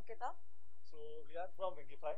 Ankita. So we are from Wingify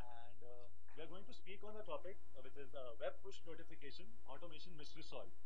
and uh, we are going to speak on a topic uh, which is uh, web push notification automation mystery solved.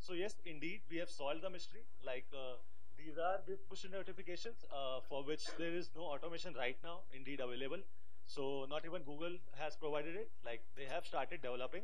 So yes, indeed, we have solved the mystery. Like uh, these are web push notifications uh, for which there is no automation right now, indeed available. So not even Google has provided it. Like they have started developing,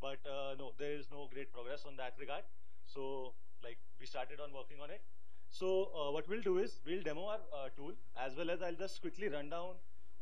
but uh, no, there is no great progress on that regard. So like we started on working on it. So uh, what we'll do is we'll demo our uh, tool as well as I'll just quickly run down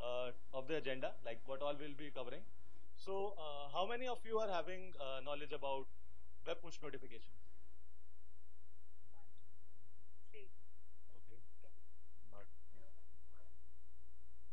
uh, of the agenda, like what all we'll be covering. So uh, how many of you are having uh, knowledge about web push notifications?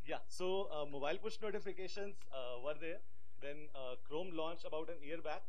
Yeah. So uh, mobile push notifications were there. Then Chrome launched about an year back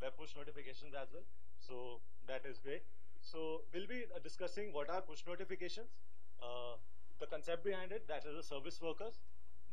web push notifications as well. So that is great. So we'll be uh, discussing what are push notifications, uh, the concept behind it, that is the service workers,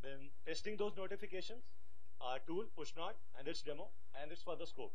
then testing those notifications, our tool PushNot and its demo, and its further scope.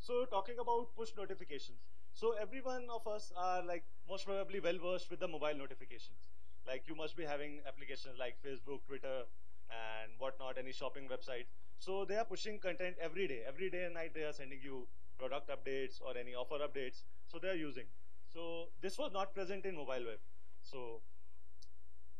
So talking about push notifications. So every one of us are like most probably well versed with the mobile notifications. Like you must be having applications like Facebook, Twitter, and whatnot, any shopping website. So they are pushing content every day. Every day and night they are sending you product updates or any offer updates. So they are using. So this was not present in mobile web. So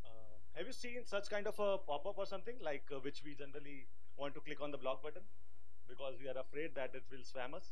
uh, have you seen such kind of a pop-up or something like uh, which we generally want to click on the block button because we are afraid that it will spam us?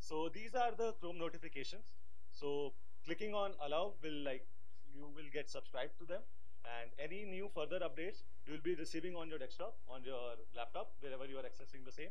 So these are the Chrome notifications. So clicking on allow will like you will get subscribed to them and any new further updates you will be receiving on your desktop, on your laptop, wherever you are accessing the same.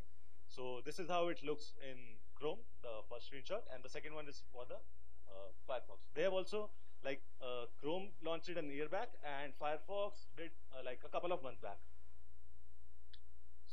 So this is how it looks in Chrome, the first screenshot, and the second one is for the uh, Firefox. They have also like uh, Chrome launched it a year back, and Firefox did uh, like a couple of months back.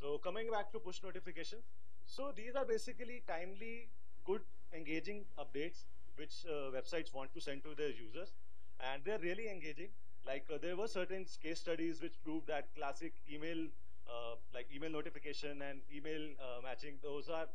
So coming back to push notifications, so these are basically timely, good, engaging updates which uh, websites want to send to their users, and they're really engaging. Like uh, there were certain case studies which proved that classic email, uh, like email notification and email uh, matching, those are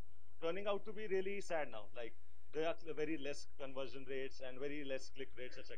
turning out to be really sad now. Like there are very less conversion rates and very less click rates, etc.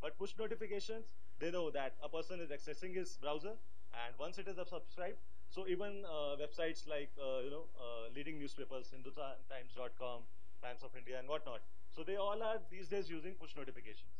But push notifications, they know that a person is accessing his browser, and once it is subscribed, so even uh, websites like uh, you know uh, leading newspapers, HinduTimes.com, Times of India, and whatnot. So they all are these days using push notifications.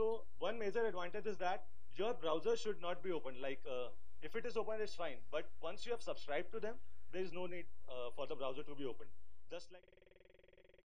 So one major advantage is that your browser should not be open. Like uh, if it is open, it's fine. But once you have subscribed to them, there is no need uh, for the browser to be open. Just like